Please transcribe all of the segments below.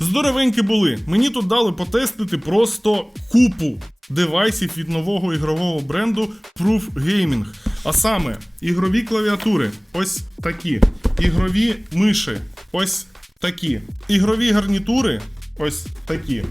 Здоровенькі були. Мені тут дали потестити просто купу девайсів від нового ігрового бренду Proof Gaming. А саме ігрові клавіатури, ось такі, ігрові миші, ось такі, ігрові гарнітури, ось такі.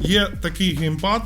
Є такий геймпад,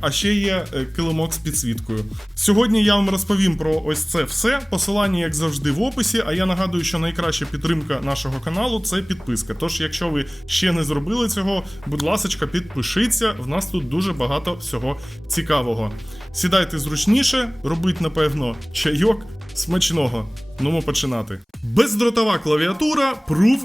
а ще є е, килимок з підсвіткою. Сьогодні я вам розповім про ось це все. Посилання, як завжди, в описі. А я нагадую, що найкраща підтримка нашого каналу це підписка. Тож, якщо ви ще не зробили цього, будь ласка, підпишіться. В нас тут дуже багато всього цікавого. Сідайте зручніше, робіть, напевно, чайок. Смачного. Ну, починати. Бездротова клавіатура Proof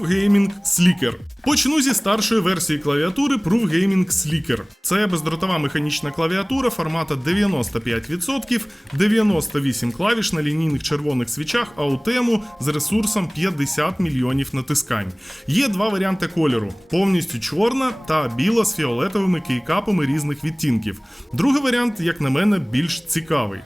Gaming Slicker. Почну зі старшої версії клавіатури Proof Gaming Slicker. Це бездротова механічна клавіатура формата 95%, 98 клавіш на лінійних червоних свічах аутему з ресурсом 50 мільйонів натискань. Є два варіанти кольору: повністю чорна та біла з фіолетовими кейкапами різних відтінків. Другий варіант, як на мене, більш цікавий.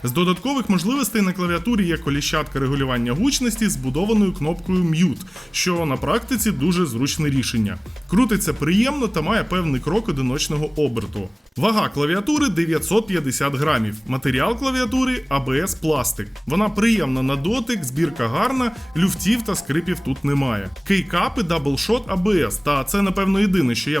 З додаткових можливостей на клавіатурі є коліщатка регулювання гучності з будованою кнопкою Mute, що на практиці дуже зручне рішення. Крутиться приємно та має певний крок одиночного оберту. Вага клавіатури 950 грамів. Матеріал клавіатури ABS пластик. Вона приємна на дотик, збірка гарна, люфтів та скрипів тут немає. Кейкапи даблшот ABS, та це напевно єдине, що я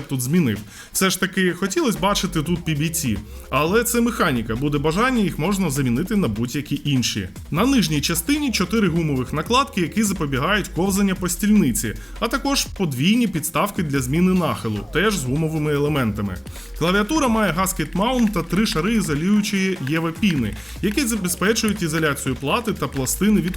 б тут змінив. Все ж таки хотілося бачити тут PBT, але це механіка, буде бажання, їх можна замінити на будь-які інші. На нижній частині 4 гумових накладки, які запобігають ковзання по стільниці, а також подвійні підставки для зміни нахилу, теж з гумовими елементами. Клавіатура має гаскет маунт та три шари ізолюючої ЄВ-піни, які забезпечують ізоляцію плати та пластини від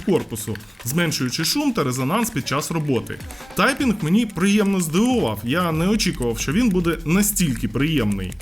корпусу, зменшуючи шум та резонанс під час роботи. Тайпінг мені приємно здивував, я не очікував, що він буде настільки приємний.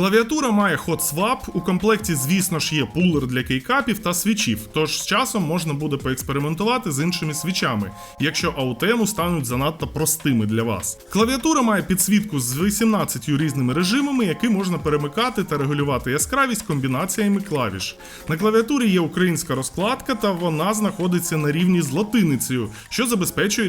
Клавіатура має swap, у комплекті, звісно ж, є пулер для кейкапів та свічів, тож з часом можна буде поекспериментувати з іншими свічами, якщо аутему стануть занадто простими для вас. Клавіатура має підсвітку з 18 різними режимами, які можна перемикати та регулювати яскравість комбінаціями клавіш. На клавіатурі є українська розкладка, та вона знаходиться на рівні з латиницею, що забезпечує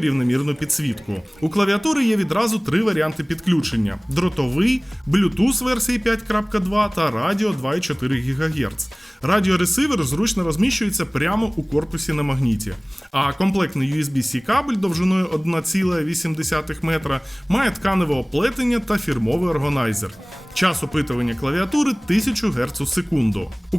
рівномірну підсвітку. У клавіатури є відразу три варіанти підключення: дротовий, Bluetooth версії 5.2 та радіо 2,4 ГГц. Радіоресивер зручно розміщується прямо у корпусі на магніті. А комплектний USB-C кабель довжиною 1,8 метра має тканеве оплетення та фірмовий органайзер. Час опитування клавіатури 1000 Гц у секунду. У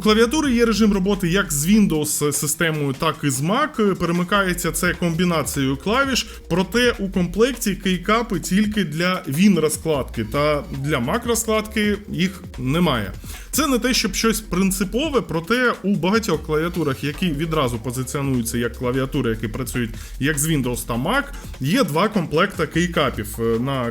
клавіатури є режим роботи як з Windows системою, так і з Mac. Перемикається це комбінацією клавіш, проте у комплекті кейкапи тільки для Win розкладки, та для Mac розкладки їх немає. Це не те, щоб щось принципове, проте у багатьох клавіатурах, які відразу позиціонуються як клавіатури, які працюють як з Windows та Mac, є два комплекта кейкапів е, на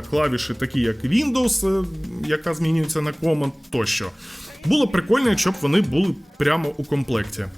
клавіші, такі як Windows, е, яка змінюється на Command тощо. Було прикольно, якщо б вони були прямо у комплекті. Е,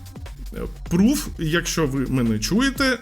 Proof, якщо ви мене чуєте,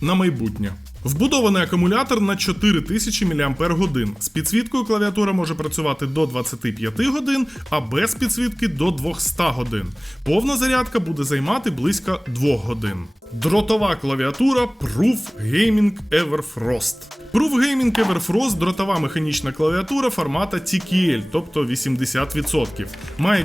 на майбутнє. Вбудований акумулятор на 4000 мАч. З підсвіткою клавіатура може працювати до 25 годин, а без підсвітки до 200 годин. Повна зарядка буде займати близько 2 годин. Дротова клавіатура Proof Gaming Everfrost. Proof Gaming Everfrost дротова механічна клавіатура формата TKL, тобто 80%. Має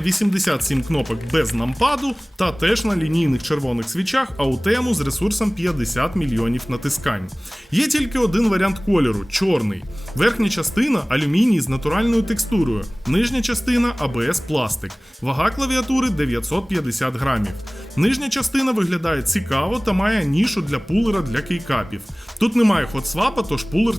87 кнопок без нампаду та теж на лінійних червоних свічах аутему з ресурсом 50 мільйонів натискань. Є тільки один варіант кольору чорний. Верхня частина алюміній з натуральною текстурою, нижня частина ABS пластик. Вага клавіатури 950 грамів. Нижня частина виглядає цікаво та має нішу для пулера для кейкапів. Тут немає хотсвапа, тож пулер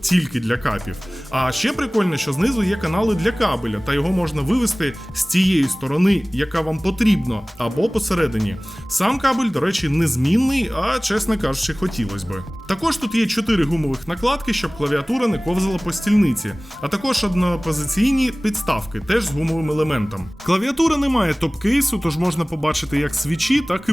тільки для капів. А ще прикольно, що знизу є канали для кабеля, та його можна вивести з тієї сторони, яка вам потрібно, або посередині. Сам кабель, до речі, незмінний, а чесно кажучи, хотілося би. Також тут є чотири гумових накладки, щоб клавіатура не ковзала по стільниці, а також однопозиційні підставки, теж з гумовим елементом. Клавіатура не має топ-кейсу, тож можна побачити як свічі, так і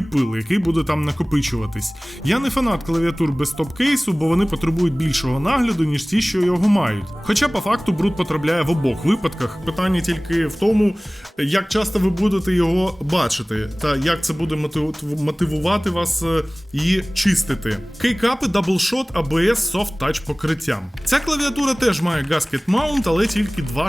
пил, який буде там накопичуватись. Я не фанат клавіатур без топ-кейсу, бо вони потребують більшого нагляду, ніж ті, що його мають. Хоча по факту бруд потрапляє в обох випадках. Питання тільки в тому, як часто ви будете його бачити, та як це буде мотивувати вас е, її чистити. Кейкапи Double Shot ABS Soft Touch покриттям. Ця клавіатура теж має Gasket Mount, але тільки два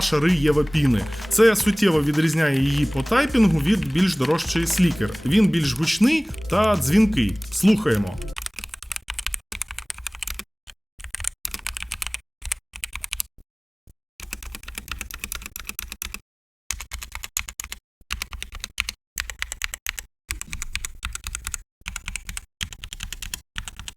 шари Єва піни. Це суттєво відрізняє її по тайпінгу від більш дорожчої слікер. Він більш гучний та дзвінкий. Слухаємо.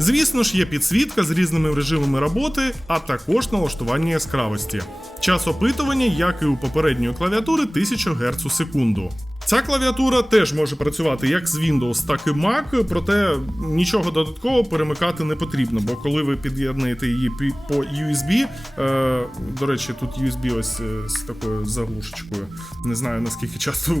Звісно ж, є підсвітка з різними режимами роботи, а також налаштування яскравості. Час опитування, як і у попередньої клавіатури, 1000 Гц у секунду. Ця клавіатура теж може працювати як з Windows, так і Mac, проте нічого додатково перемикати не потрібно, бо коли ви під'єднуєте її по USB, е, до речі, тут USB ось е, з такою заглушечкою. Не знаю наскільки часто ви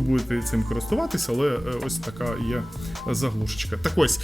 будете цим користуватися, але е, ось така є заглушечка. Так ось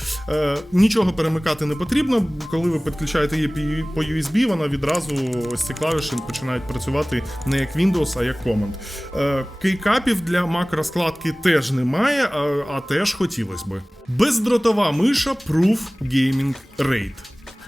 нічого перемикати не потрібно. Коли ви підключаєте її по USB, вона відразу ось ці клавіші починають працювати не як Windows, а як Command. Е, Кейкапів для Mac розкладки теж немає, а, а теж хотілося би. Бездротова миша Proof Gaming Raid.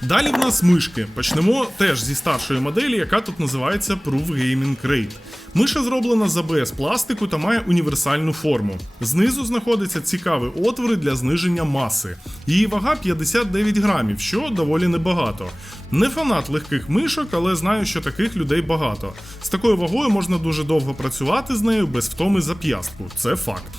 Далі в нас мишки. Почнемо теж зі старшої моделі, яка тут називається Proof Gaming Rate. Миша зроблена з ABS пластику та має універсальну форму. Знизу знаходяться цікаві отвори для зниження маси. Її вага 59 грамів, що доволі небагато. Не фанат легких мишок, але знаю, що таких людей багато. З такою вагою можна дуже довго працювати з нею без втоми зап'ястку. Це факт.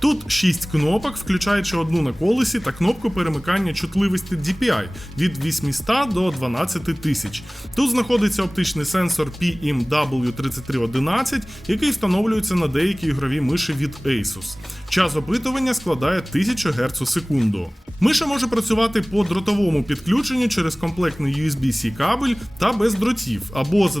Тут 6 кнопок, включаючи одну на колесі та кнопку перемикання чутливості DPI від 800 до 12 тисяч. Тут знаходиться оптичний сенсор PMW3311, який встановлюється на деякі ігрові миші від Asus. Час опитування складає 1000 Гц у секунду. Миша може працювати по дротовому підключенню через комплектний USB-C кабель та без дротів, або за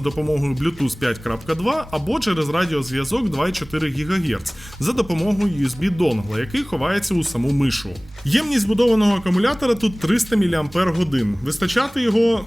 допомогою Bluetooth 5.2, або через радіозв'язок 2,4 ГГц за допомогою USB донгла, який ховається у саму мишу. Ємність будованого акумулятора тут 300 мАч. Вистачати його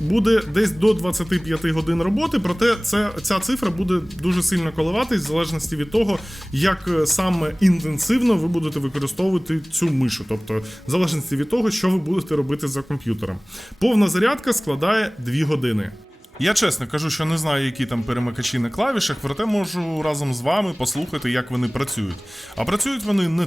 буде десь до 25 годин роботи, проте це, ця цифра буде дуже сильно коливатись в залежності від того, як е, саме інтенсивно ви будете використовувати цю мишу, тобто в залежності від того, що ви будете робити за комп'ютером. Повна зарядка складає 2 години. Я чесно кажу, що не знаю, які там перемикачі на клавішах, проте можу разом з вами послухати, як вони працюють. А працюють вони не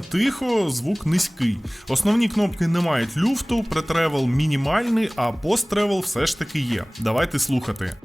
тихо, звук низький. Основні кнопки не мають люфту, претревел мінімальний, а посттревел все ж таки є. Давайте слухати.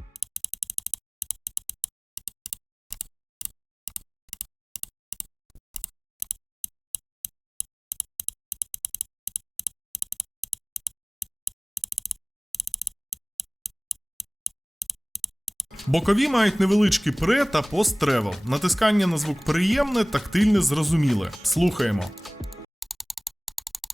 Бокові мають невеличкі пре та пост-тревел. Натискання на звук приємне, тактильне, зрозуміле. Слухаємо.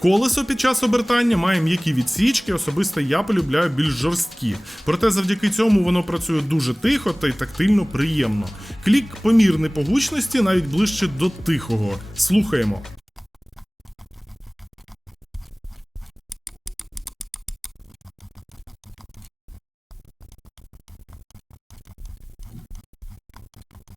Колесо під час обертання має м'які відсічки, особисто я полюбляю більш жорсткі. Проте завдяки цьому воно працює дуже тихо та й тактильно приємно. Клік помірний по гучності навіть ближче до тихого. Слухаємо.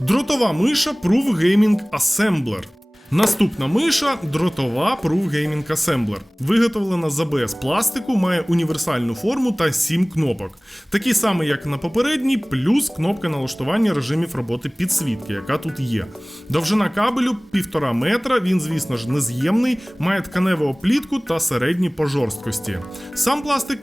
Дротова миша Proof Gaming Assembler. Наступна миша дротова Proof Gaming Assembler. Виготовлена з ABS пластику, має універсальну форму та 7 кнопок. Такі самі, як на попередній, плюс кнопка налаштування режимів роботи підсвітки, яка тут є. Довжина кабелю 1,5 метра, він, звісно ж, нез'ємний, має тканеву оплітку та середні по жорсткості. Сам пластик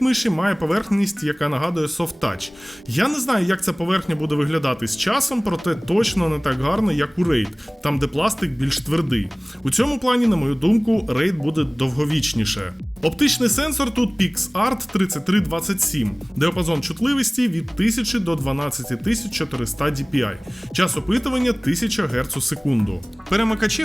миші має поверхність, яка нагадує Soft Touch. Я не знаю, як ця поверхня буде виглядати з часом, проте точно не так гарно, як у Raid, там де пластик більш твердий. Молодий. У цьому плані, на мою думку, рейд буде довговічніше. Оптичний сенсор тут PixArt 3327, діапазон чутливості від 1000 до 12400 dpi, час опитування 1000 Гц у секунду. Перемикачі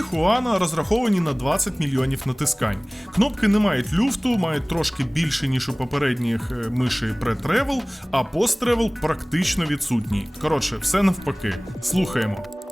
Хуана розраховані на 20 мільйонів натискань. Кнопки не мають люфту, мають трошки більше, ніж у попередніх е, миші pre-travel, а post-travel практично відсутній. Коротше, все навпаки. Слухаємо.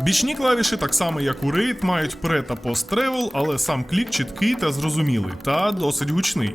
Бічні клавіші, так само як у Raid, мають пре та пост-тревел, але сам клік чіткий та зрозумілий, та досить гучний.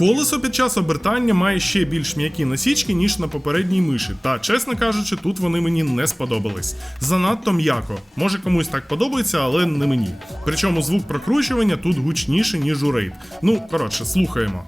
Колесо під час обертання має ще більш м'які насічки, ніж на попередній миші. Та, чесно кажучи, тут вони мені не сподобались. Занадто м'яко. Може комусь так подобається, але не мені. Причому звук прокручування тут гучніший, ніж у рейд. Ну, коротше, слухаємо.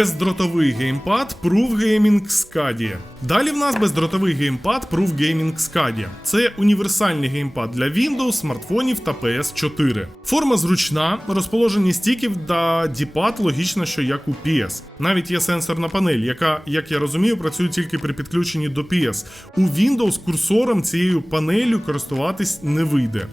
Бездротовий геймпад Proof Gaming Scadia. Далі в нас бездротовий геймпад Proof Gaming Scadia. Це універсальний геймпад для Windows, смартфонів та PS4. Форма зручна, розположені стіків та діпад логічно, що як у PS. Навіть є сенсорна панель, яка, як я розумію, працює тільки при підключенні до PS. У Windows курсором цією панелью користуватись не вийде.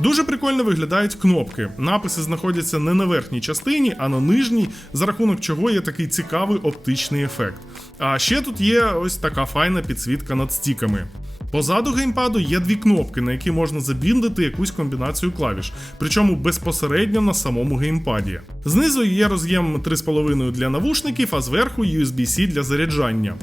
Дуже прикольно виглядають кнопки. Написи знаходяться не на верхній частині, а на нижній, за рахунок чого є такий цікавий оптичний ефект. А ще тут є ось така файна підсвітка над стіками. Позаду геймпаду є дві кнопки, на які можна забіндити якусь комбінацію клавіш, причому безпосередньо на самому геймпаді. Знизу є роз'єм 3,5 для навушників, а зверху USB-C для заряджання.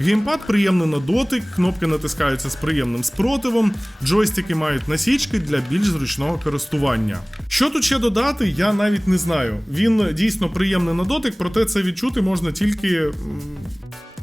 Геймпад приємний на дотик, кнопки натискаються з приємним спротивом, джойстики мають насічки для більш зручного користування. Що тут ще додати, я навіть не знаю. Він дійсно приємний на дотик, проте це відчути можна тільки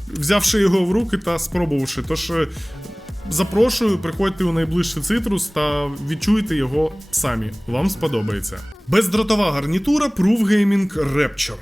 взявши його в руки та спробувавши. Тож Запрошую, приходьте у найближчий цитрус та відчуйте його самі. Вам сподобається. Бездротова гарнітура Proof Gaming Rapture.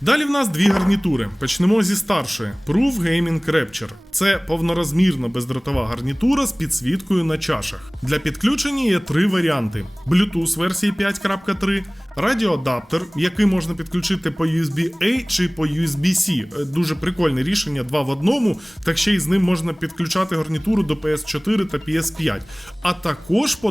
Далі в нас дві гарнітури. Почнемо зі старшої Proof Gaming Rapture. Це повнорозмірна бездротова гарнітура з підсвіткою на чашах. Для підключення є три варіанти: Bluetooth версії 5.3, радіоадаптер, який можна підключити по USB-A чи по USB-C. Е, Дуже прикольне рішення, два в одному, так ще й з ним можна підключати гарнітуру до PS4 та PS5, а також по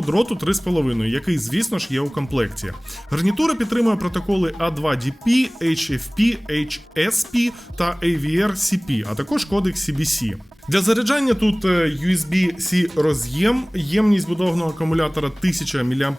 дроту 3,5, який, звісно ж, є у комплекті. Гарнітура підтримує протоколи A2DP, HFP, HSP та AVR-CP, а також кодек CBC. Для заряджання тут е, USB-C роз'єм, ємність будовного акумулятора 1000 мАч,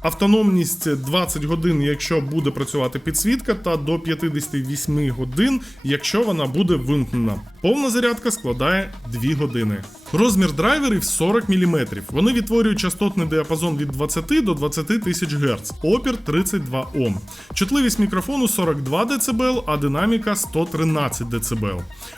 автономність 20 годин, якщо буде працювати підсвітка, та до 58 годин, якщо вона буде вимкнена. Повна зарядка складає 2 години. Розмір драйверів 40 мм. Вони відтворюють частотний діапазон від 20 до 20 тисяч Гц, опір 32 Ом. Чутливість мікрофону 42 дБ, а динаміка 113 дБ.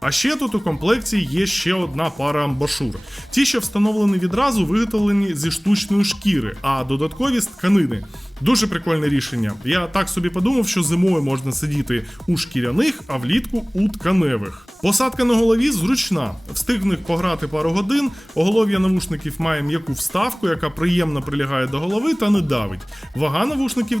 А ще тут у комплекті є ще одна пара амбашур. Ті, що встановлені відразу, виготовлені зі штучної шкіри, а додаткові з тканини. Дуже прикольне рішення. Я так собі подумав, що зимою можна сидіти у шкіряних, а влітку у тканевих. Посадка на голові зручна. Встигне пограти пару годин. Оголов'я навушників має м'яку вставку, яка приємно прилягає до голови та не давить. Вага навушників,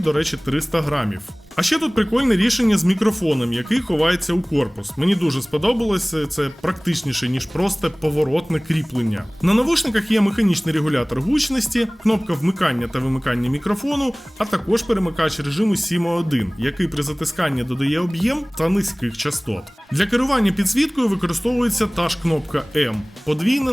до речі, 300 грамів. А ще тут прикольне рішення з мікрофоном, який ховається у корпус. Мені дуже сподобалось, це практичніше, ніж просто поворотне кріплення. На навушниках є механічний регулятор гучності, кнопка вмикання та вимикання мікрофону, а також перемикач режиму Simo 1, який при затисканні додає об'єм та низьких частот. Для керування підсвіткою використовується та ж кнопка M. Подвійне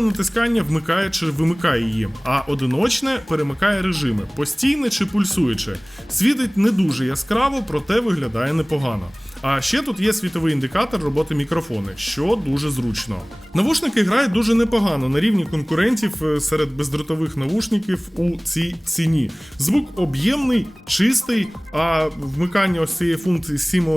натискання вмикає чи вимикає її, а одиночне перемикає режими постійне чи пульсуюче. Світить не дуже яскраво, проте виглядає непогано. А ще тут є світовий індикатор роботи мікрофони, що дуже зручно. Навушники грають дуже непогано на рівні конкурентів е, серед бездротових навушників у цій ціні. Звук об'ємний, чистий, а вмикання ось цієї функції Simo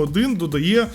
1 додає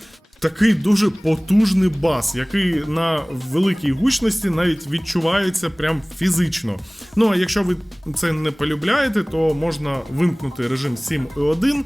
такий дуже потужний бас, який на великій гучності навіть відчувається прям фізично. Ну а якщо ви це не полюбляєте, то можна вимкнути режим 7.1.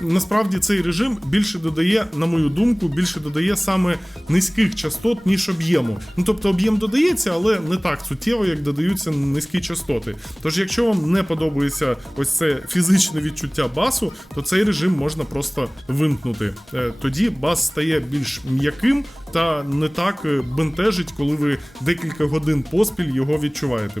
Насправді цей режим більше додає, на мою думку, більше додає саме низьких частот, ніж об'єму. Ну тобто об'єм додається, але не так суттєво, як додаються низькі частоти. Тож, якщо вам не подобається ось це фізичне відчуття басу, то цей режим можна просто вимкнути. Е, Тоді бас стає більш м'яким та не так е, бентежить, коли ви декілька годин поспіль його відчуваєте,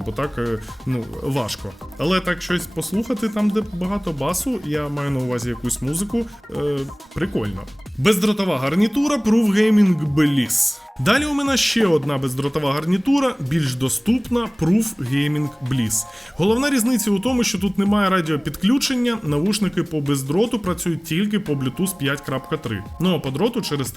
бо так е, ну важко. Але так щось послухати там, де багато басу, я маю на увазі якусь музику, е, прикольно. Бездротова гарнітура Proof Gaming Bliss. Далі у мене ще одна бездротова гарнітура, більш доступна Proof Gaming Bliss. Головна різниця у тому, що тут немає радіопідключення, навушники по бездроту працюють тільки по Bluetooth 5.3, ну а по дроту через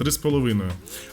3,5.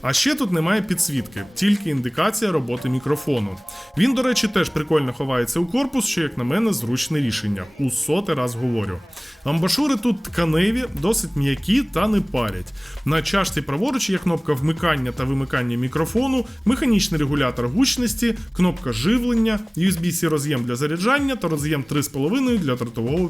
А ще тут немає підсвітки, тільки індикація роботи мікрофону. Він, до речі, теж прикольно ховається у корпус, що, як на мене, зручне рішення. У сотий раз говорю. Амбашури тут тканеві, досить м'які та не парять. На чашці праворуч є кнопка вмикання та вимикання мікрофону, механічний регулятор гучності, кнопка живлення, USB-C роз'єм для заряджання та роз'єм 3,5 для дротового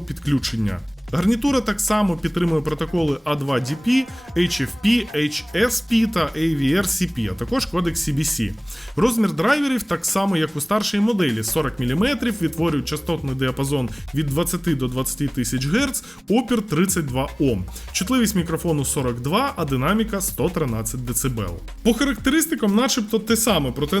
підключення. Гарнітура так само підтримує протоколи A2DP, HFP, HSP та AVR-CP, а також кодек CBC. Розмір драйверів так само, як у старшій моделі 40 мм, відтворюють частотний діапазон від 20 до 20 тисяч Гц, опір 32 Ом, чутливість мікрофону 42, а динаміка 113 дБ. По характеристикам, начебто те саме, проте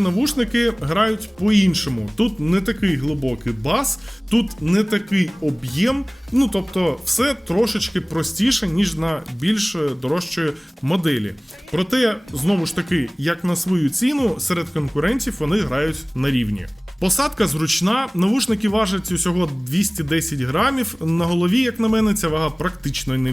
навушники грають по-іншому. Тут не такий глибокий бас, тут не такий об'єм. Ну тобто, все трошечки простіше, ніж на більш дорожчої моделі. Проте, знову ж таки, як на свою ціну, серед конкурентів вони грають на рівні. Посадка зручна, навушники важать усього 210 грамів. На голові, як на мене, ця вага практично не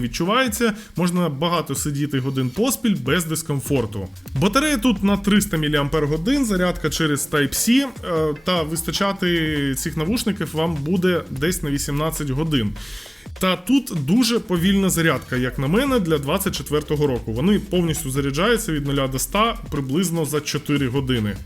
відчувається. Можна багато сидіти годин поспіль без дискомфорту. Батарея тут на 300 мАч, зарядка через Type-C, е, та вистачати цих навушників вам буде десь на 18 годин. Та тут дуже повільна зарядка, як на мене, для 24-го року. Вони повністю заряджаються від 0 до 100 приблизно за 4 години.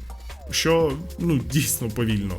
Що ну дійсно повільно.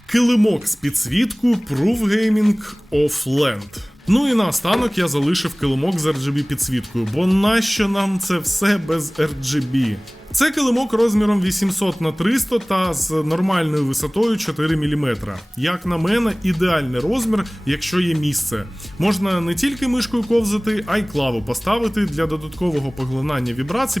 Килимок з підсвітку Proof Gaming Offland. Ну і наостанок я залишив килимок з RGB підсвіткою, бо нащо нам це все без RGB? Це килимок розміром 800 на 300 та з нормальною висотою 4 мм. Як на мене, ідеальний розмір, якщо є місце. Можна не тільки мишкою ковзати, а й клаву поставити для додаткового поглинання вібрацій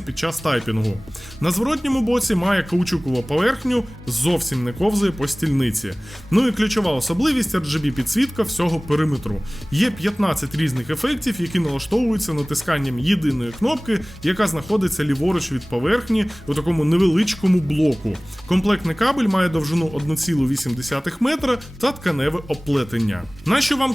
під час тайпінгу. На зворотньому боці має каучукову поверхню, зовсім не ковзає по стільниці. Ну і ключова особливість RGB підсвітка всього периметру. Є 15 різних ефектів, які налаштовуються натисканням єдиної кнопки, яка знаходиться ліворуч від поверхні у такому невеличкому блоку. Комплектний кабель має довжину 1,8 метра та тканеве оплетення. Нащо вам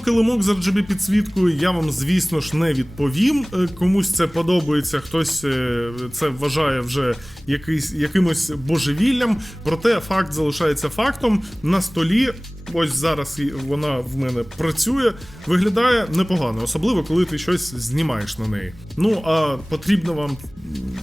килимок з RGB підсвіткою? Я вам, звісно ж, не відповім. Е, Комусь це подобається, хтось е, це вважає вже якийсь, якимось божевіллям. Проте факт залишається фактом. На столі, ось зараз вона в мене працює, виглядає непогано, особливо коли ти щось знімаєш на неї. Ну а потрібно вам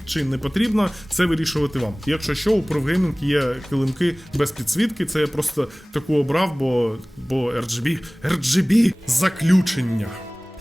чи не потрібно, це вирішувати вам. Якщо що, у ProGaming є килимки без підсвітки, це я просто таку обрав, бо, бо RGB, RGB заключення.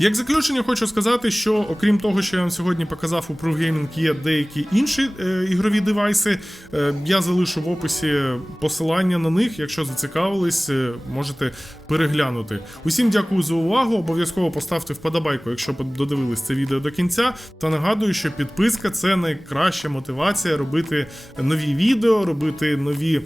Як заключення хочу сказати, що окрім того, що я вам сьогодні показав у Proof Gaming, є деякі інші е, ігрові девайси. Е, я залишу в описі посилання на них. Якщо зацікавились, е, можете переглянути. Усім дякую за увагу. Обов'язково поставте вподобайку, якщо додивились це відео до кінця. Та нагадую, що підписка це найкраща мотивація робити нові відео, робити нові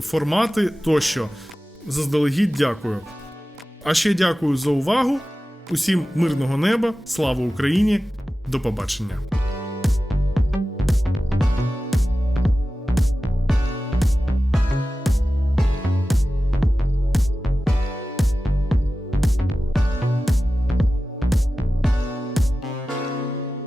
формати тощо. Заздалегідь дякую. А ще дякую за увагу. Усім мирного неба, слава Україні, до побачення.